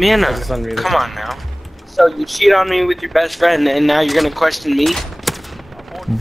Mana, I just unmuted. come on now. So you cheat on me with your best friend, and now you're gonna question me?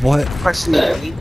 What? Question me?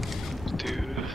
Dude.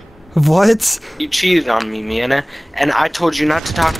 What? You cheated on me, Mana, and I told you not to talk.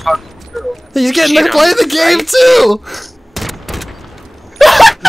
talk to girls. He's getting Cheat to play the game right? too!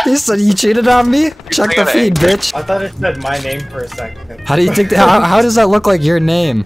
he said you cheated on me? Check the playing feed, bitch. I thought it said my name for a second. How do you think, how, how does that look like your name?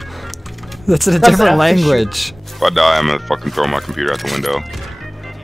That's in a That's different language. If I die, I'm gonna fucking throw my computer out the window.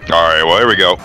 Alright, well, here we go.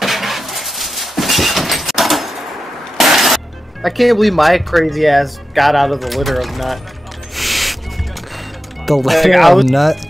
I can't believe my crazy ass got out of the litter of nut. The layer I of was- nut,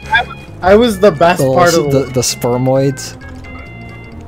I was the best the, part of the, the. the spermoids.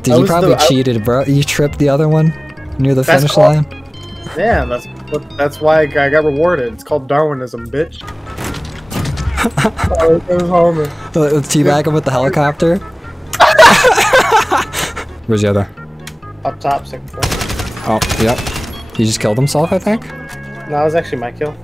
Dude, you probably the- I- cheated, bro. You tripped the other one near the finish called- line. Yeah, that's. That's why I got rewarded. It's called Darwinism, bitch. oh, it was Homer. Uh, Teabag him with the helicopter. Where's the other? Up top, second floor. Oh, yep. He just killed himself, I think. No, that was actually my kill.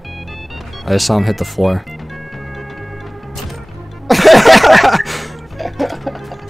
I just saw him hit the floor. that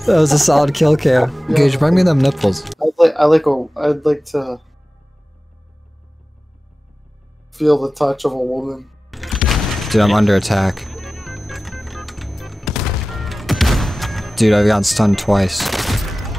was a solid kill cam. Gage, bring me them nipples. I'd like. I like a. I'd like to feel the touch of a woman. Dude, I'm under attack. Dude, I've gotten stunned twice.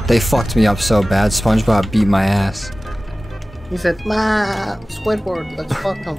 They fucked me up so bad. SpongeBob beat my ass. He said, "Ma, Squidward, let's fuck him."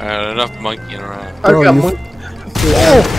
Alright, enough monkeying around. I Bro, got you- mon-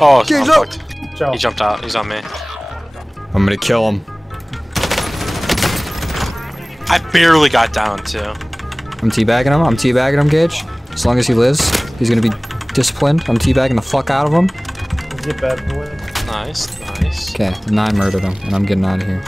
Oh, it's Gaze not up. fucked. Joe. He jumped out. He's on me. I'm gonna kill him. I barely got down too. I'm teabagging him. I'm teabagging him, Gage. As long as he lives, he's gonna be disciplined. I'm teabagging the fuck out of him. You bad boy. Nice, nice. Okay, nine murdered him, and I'm getting out of here.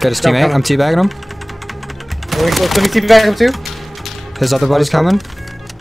Got his Jump teammate. coming. I'm teabagging him. Let me, let me back him too. His other buddy's coming.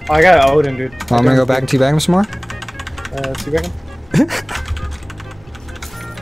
Oh, I got Odin, dude. Well, I'm gonna go back and teabag him some more. Uh, teabag him.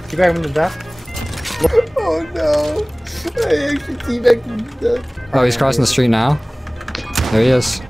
teabag him to death. oh no! I actually teabagged him to death. Oh, he's crossing the street now. There he is.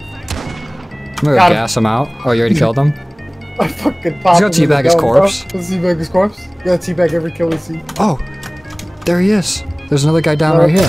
I'm gonna go Got him. gas him out. Oh, you already killed him? I fucking popped Let's him go teabag his corpse. Bro. Let's teabag his corpse. You gotta teabag every kill we see. Oh, there he is. There's another guy down right here.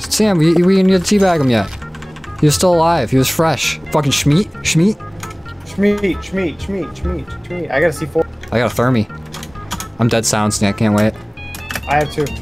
Sam, we, we didn't teabag him yet. He was still alive. He was fresh. Fucking Schmeat. Schmeat. Schmeat, Schmeat, Schmeat, Schmeat, Schmeat. I gotta see four. I got a thermi. I'm dead sound, Snake. I can't wait. I have two.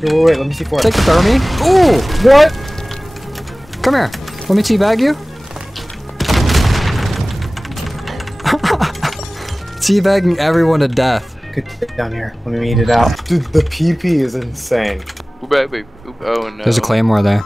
Wait, wait, wait, let me see four. Take the thermi. Ooh! What? Come here. Let me teabag you. Teabagging everyone to death. Good down here. Let me eat it out. Dude, the PP is insane. Oop, wait, wait, oh no. There's a claymore there.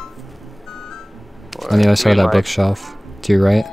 On the other side of that Green light. bookshelf. To your right.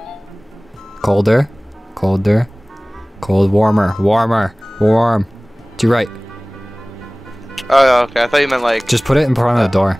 Colder. Colder. Cold. Warmer. Warmer. Warm. To your right. Oh, okay. I thought you meant like. Just put it in front of the door.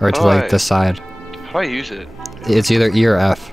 Or to like Alright. this side. How do I use it? It's either E or F.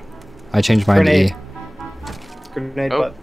I changed mine Grenade. to E. Grenade Oh. butt.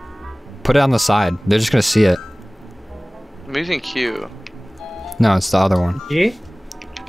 Put it on the side. They're just gonna see it. I'm using Q. No, it's the other one. G?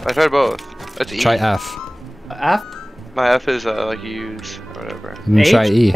I tried both. That's E. Try F. F? My F is uh, like use or whatever. And then try H? E.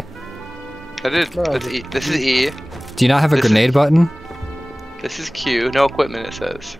I did. Bro, E. This is E. Do you not have a This is- grenade button? This is Q. No equipment. It says.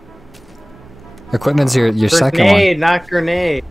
Equipment's your, your second one. grenade, not grenade.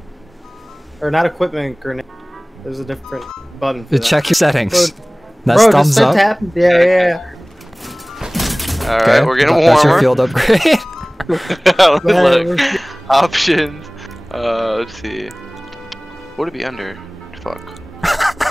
Or not equipment, grenade. There's a different button for that. Check your settings. Bro, That's Bro, thumbs just up. tap. Yeah, yeah, yeah. All right, Okay, we're getting that- warmer. That's your field upgrade. Look, options. Uh, let's see. What would it be under? Fuck.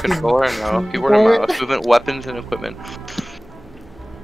Controller? No. Keyboard and Keyboard. mouse. Movement, weapons, and equipment.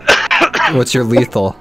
What's your lethal?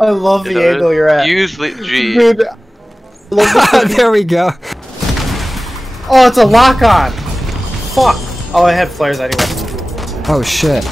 I love the Is angle you're at. Use le- G. Dude, I love the- there we go. Oh, it's a lock on. Fuck. Oh, I had flares anyway. Oh shit.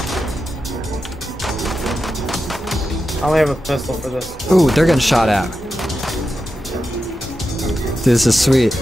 I only have a pistol for this. Ooh, they're getting shot at. This is sweet.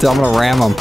Dude, I'm gonna ram them.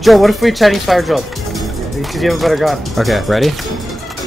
Joe, what if we Chinese fire drill? Because you have a better gun. Okay, ready?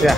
Yeah.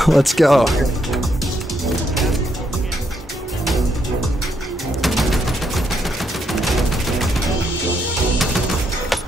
Let's go.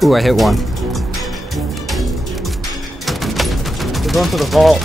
Ooh, I hit one. We're going to the vault.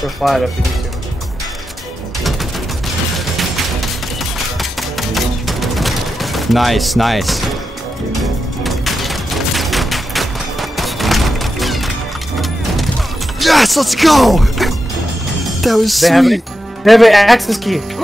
Go fly it if you need to. Nice, nice. Yes, let's go! That was They have, sweet. a, they have an access key.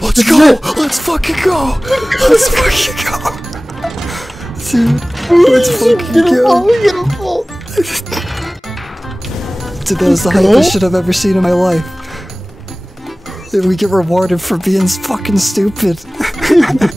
Let's go! Let's fucking go! Let's fucking go! Dude, let's fucking go! Beautiful. Dude, that was the hypest shit I've ever seen in my life. And we get rewarded for being fucking stupid.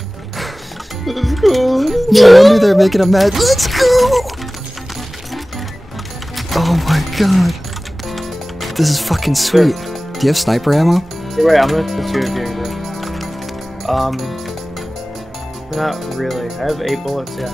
No wonder they're making a mad. Let's go! Oh my god. This is fucking sweet. Do you have sniper ammo? Wait, I'm gonna touch you you're. Um, not really. I have eight bullets. Yeah.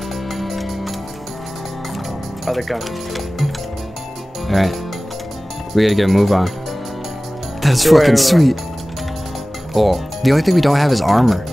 Other gun. Alright. We gotta get a move on. That's fucking sweet. Oh, the only thing we don't have is armor.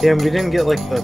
Damn, we didn't get like the.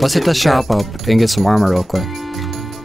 Let's hit the shop up and get some armor real quick.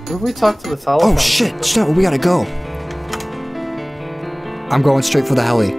Where we talk to the telephone? Oh shit, shit, we gotta go. I'm going straight for the heli.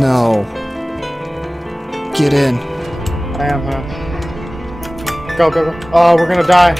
No. Get in. I am, huh? Go, go, go. Oh, we're gonna die.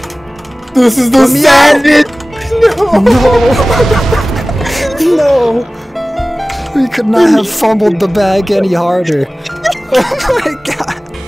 This is the Let me out. saddest. No. No. We could not have fumbled the bag any harder. oh my god.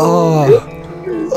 Oh.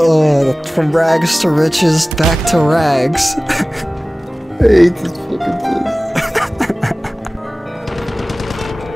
Oh, from rags to riches, back to rags. I hate this fucking place.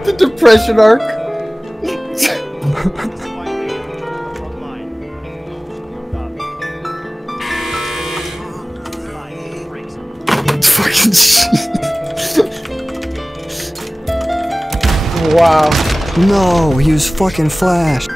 the depression arc. Fucking shit. Wow. No, he was fucking flash.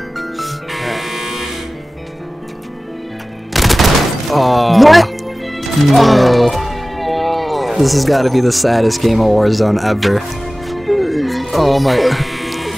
Oh. What? No. This has got to be the saddest game of Warzone ever. Oh my.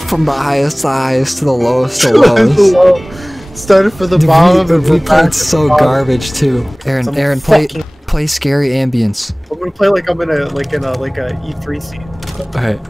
From the highest to highest to the lowest to lowest. Started for the Dude, bottom we, and we played so the garbage too. Aaron, Some Aaron, play play scary ambience. I'm gonna play like I'm in a like in a like a E3 scene. Alright.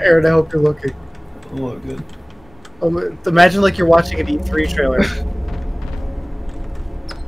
Aaron, I hope you're looking. Look good. Um, imagine like you're watching an E3 trailer.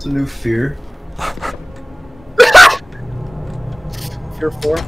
It's a new fear. Fear four.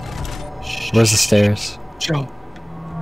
Where's the stairs? Joe.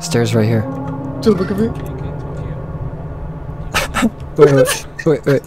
Stairs right here. Joe, look at me. Wait, wait, wait, wait.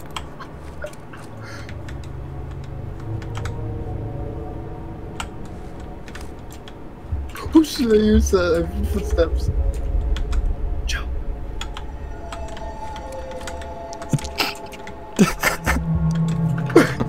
Oh shit! I hear uh, footsteps.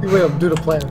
Wait, I'm doing a plan.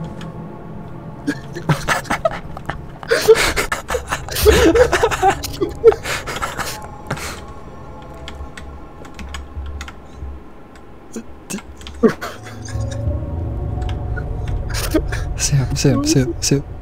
Sam, Sam, Sam, Sam.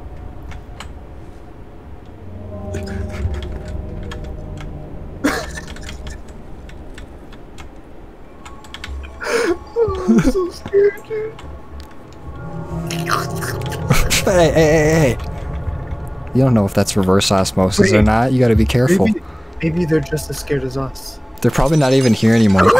Hey, hey, hey, hey. You don't know if that's reverse osmosis or not. You gotta be careful. Maybe, maybe they're just as scared as us. They're probably not even here anymore. Up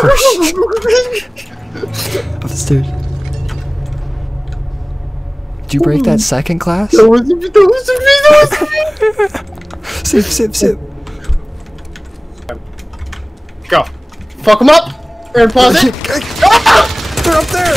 the stairs. Did you break that second class? That wasn't me. That wasn't me. That wasn't me. Sip, sip, sip. Go. Fuck them up. Aaron, pause it. They're up there.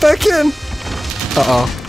Back in. Uh oh. Oh,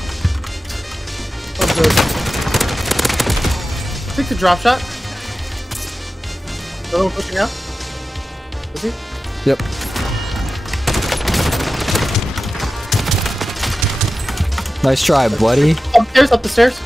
good. Take the drop shot. The other one pushing out. Is he? Yep. Nice try, buddy. Upstairs, up the stairs.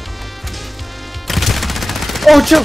Oh, Joe!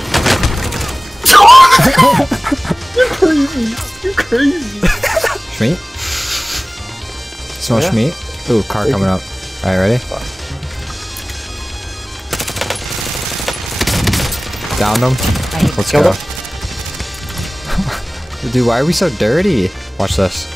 You're crazy. You're crazy. Schmeat. Smell Yeah. Schmeat. Ooh, car coming up. Alright, ready? Downed him. Let's Killed go. Dude, why are we so dirty? Watch this.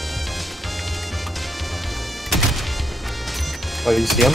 Oh, you see him?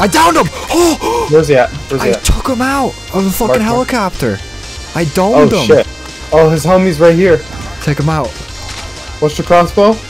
I downed him! Oh! Where's he at? Where's he I at? took him out of the fucking Mark, mark. helicopter. I Oh domed him. shit. Oh, his homie's right here. Take him out. What's the crossbow?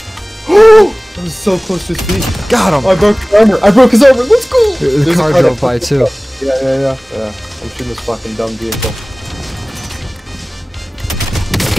Oh, I was so close to his feet. Got him. Oh, I broke his armor. I broke his armor. Let's go. The There's a car that drove by too. Yeah, yeah, yeah. Yeah. I'm shooting this fucking dumb vehicle.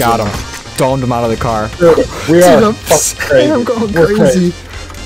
Got him. Domed him out of the car. Dude, we are Dude, I'm, fucking crazy. I'm going We're crazy.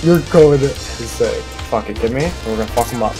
You're going to insane. Fuck it, give me. We're gonna fuck him up.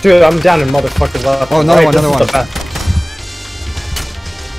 Dude, I'm down in motherfucking left. Oh, another right, one, another one.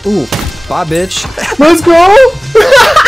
Ooh, bye, bitch. Let's go!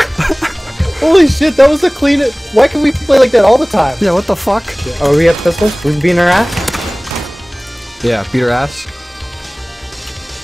Holy shit, that was a clean. Why can we play like that all the time? Yeah, what the fuck? Are we at pistols? We beating her ass? Yeah, beat her ass.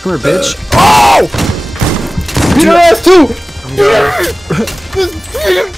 Come here, bitch. Uh, oh! Beat our ass too!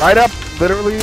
Right up, literally.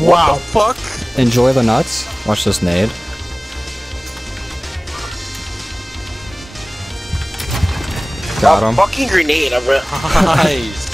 Wow. Fuck. Enjoy the nuts. Watch this nade. Got him. Fucking grenade, I'm re- Nice.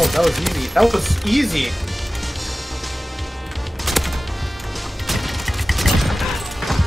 Oh, that was easy. That was easy.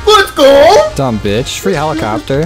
Let's go! Dumb bitch. Free helicopter.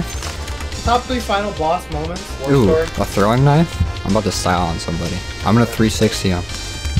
Top three final boss moments. War Ooh, story. a throwing knife? I'm about to style on somebody. I'm gonna 360 him.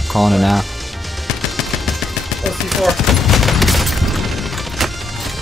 Calling it now. Oh, C4.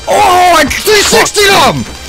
Oh, I 360 him!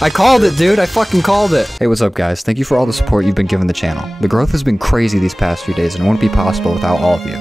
I called it, dude. I fucking called it. Hey, what's up, guys? Thank you for all the support you've been giving the channel. The growth has been crazy these past few days and it wouldn't be possible without all of you.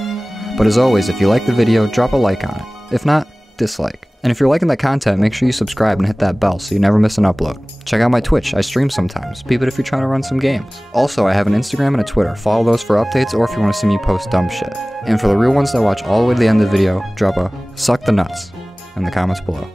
But as always, if you like the video, drop a like on it. If not, dislike. And if you're liking that content, make sure you subscribe and hit that bell so you never miss an upload. Check out my Twitch, I stream sometimes. Peep it if you're trying to run some games. Also, I have an Instagram and a Twitter. Follow those for updates or if you want to see me post dumb shit. And for the real ones that watch all the way to the end of the video, drop a suck the nuts in the comments below.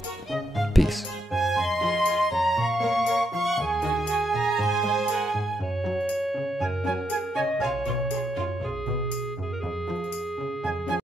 Peace.